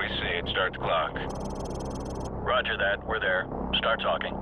We see it. Start the clock. Roger that. We're there. Start talking.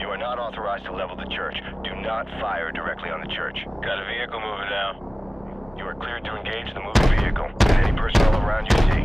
You are not authorized to level the church. Do not fire directly on the church. Got a vehicle moving now. You are cleared to engage the moving vehicle and any personnel around you see.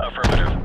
Affirmative.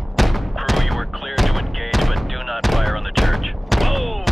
Crew, you are cleared to engage, but do not fire on the church. Whoa!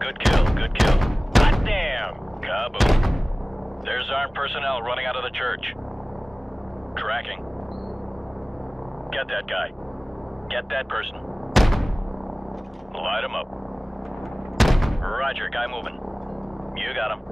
Good kill, good kill. Goddamn! Kaboom. There's armed personnel running out of the church. Tracking. Get that guy. Get that person. Light him up. Roger, guy moving. You got him.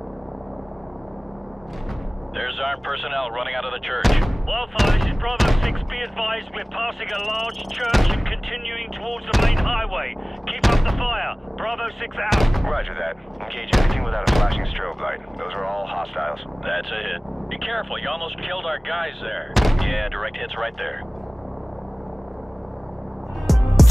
There's armed personnel running out of the church. Wildfire, this is Bravo 6. Be advised, we're passing a large church and continuing towards the main highway. Keep up the fire. Bravo 6 out. Roger that. Engage anything without a flashing strobe light. Those are all hostiles. That's a hit. Be careful, you almost killed our guys there. Yeah, direct hits right there.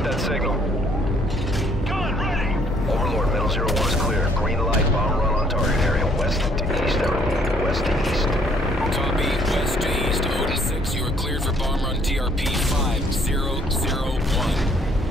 Clean that signal. Gun ready. Overlord, Metal Zero One is clear. Green light, bomb run on target area. West to east, everyone. West to east. Copy. West to east, Odin 6. You are cleared for bomb run TRP 5001.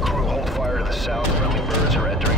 Crew, hold fire to the south. Friendly birds are entering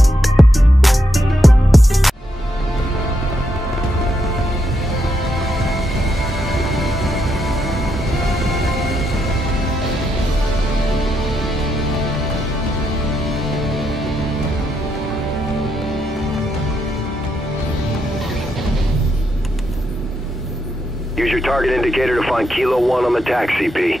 Use your target indicator to find Kilo 1 on the TAC CP.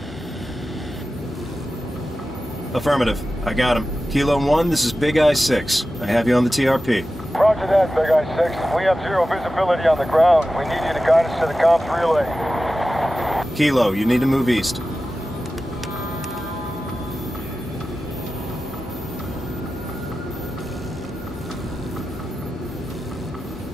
Affirmative. I got him. Kilo 1, this is Big Eye 6. I have you on the TRP. Roger that, Big Eye 6. We have zero visibility on the ground. We need you to guide us to the comms relay. Kilo, you need to move east.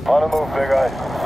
On the move, Big Eye.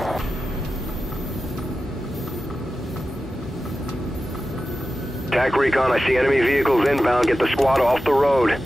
TAC Recon, I see enemy vehicles inbound. Get the squad off the road.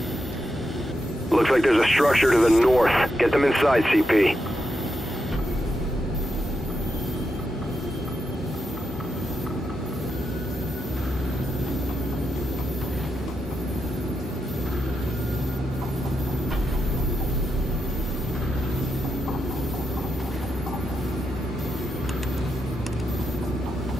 Looks like there's a structure to the north. Get them inside, CP.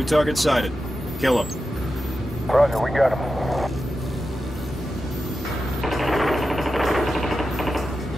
Two targets sighted. Kill them. Roger, we got him.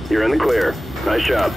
You're in the clear. Nice job.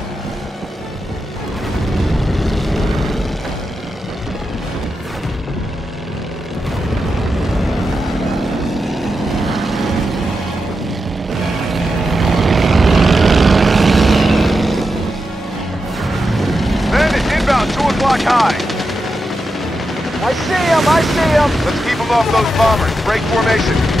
Off those bombers. Break formation.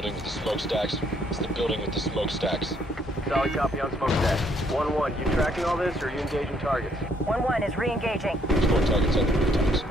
Building with the smokestacks. It's the building with the smokestacks. Solid copy on smokestack. 1-1, you tracking all this, or are you engaging targets? 1-1 is re-engaging. More targets on the rooftops.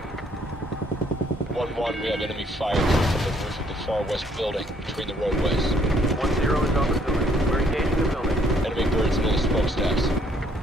1-1, we have enemy fire from the roof of the far west building between the roadways. 1-0 is on the building. We're engaging the building. Enemy birds near the smokestacks.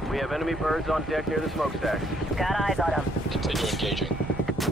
We have enemy birds on deck near the smokestack. Got eyes on them. Continue engaging.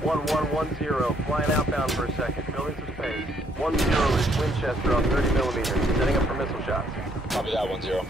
1110, flying outbound for a second. Building some space. 10 is Winchester on 30 millimeters. Setting up for missile shots. Copy that, 1-0.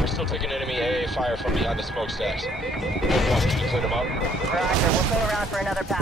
We're still taking enemy AA fire from behind the smokestacks. 1-1, can you clear them up? Roger, we'll pull around for another pass.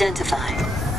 Identify.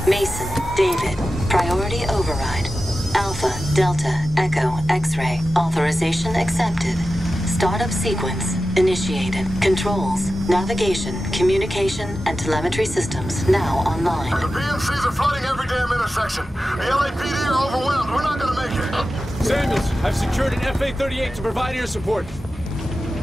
Mason, David. Priority override. Alpha, Delta, Echo, X-ray. Authorization accepted. Startup sequence initiated. Controls, navigation, communication, and telemetry systems now online. The PMCs are flooding every damn intersection. The LAPD are overwhelmed. We're not gonna make it. Samuels, I've secured an FA-38 to provide air support.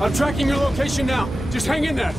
I'm tracking your location now. Just hang in there.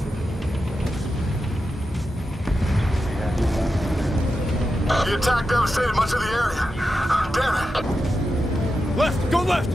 The attack devastated much of the area. Damn it. Left, go left.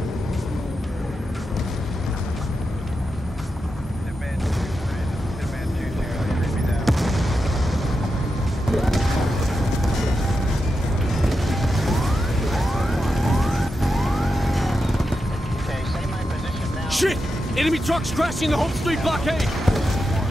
Shit! Enemy trucks crashing the Hope Street blockade!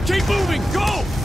Keep moving! Go!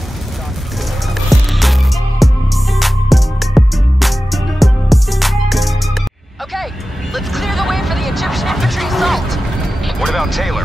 What about Taylor?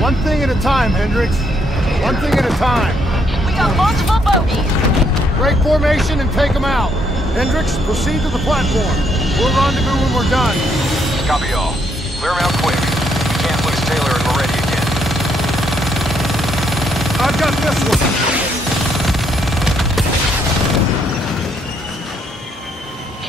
One thing at a time, Hendricks. One thing at a time. We got multiple bogeys. Break formation and take them out. Hendricks, proceed to the platform. We'll rendezvous when we're done. Copy all. Clear him out quick. We can't lose Taylor and Moretti again. I've got this one.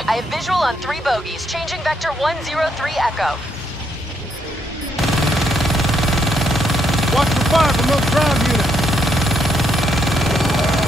I have visual on three bogeys, changing vector 103 Echo. Fire from those ground units.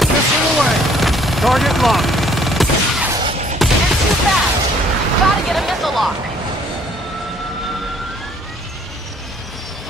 Missile away. Target locked. You're too fast. Got to get a missile lock.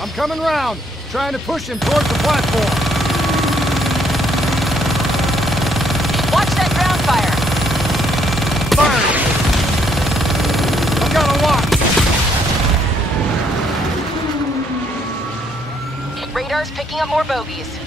I'm coming round, trying to push him towards the platform. Radar's picking up more bogeys.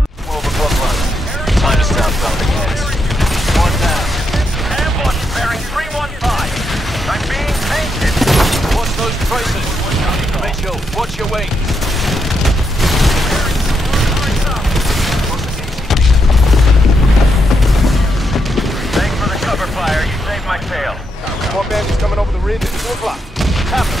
grid into a block. Happen.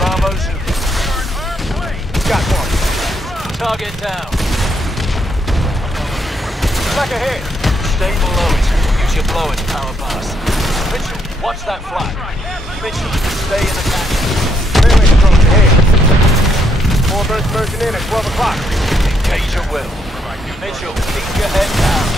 Bravo Got one. Target down. Back ahead. Stay below it. Use your blowers, power pass. Mitchell, watch that flag. Mitchell, stay in attack. Clearly strong ahead. More birds merging in at 12 o'clock. Engage at will. Mitchell, keep your head down.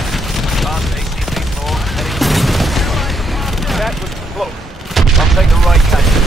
Fast ACP-4 heading That was close. Take the right canyon.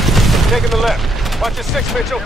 Taking the left. Watch your six, Mitchell.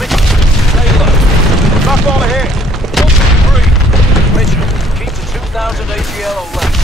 Mitchell, stay low. Knock all ahead. Three. Mitchell, keep to 2,000 AGL or less.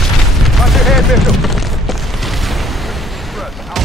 Watch your head, Mitchell.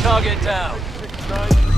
Target down.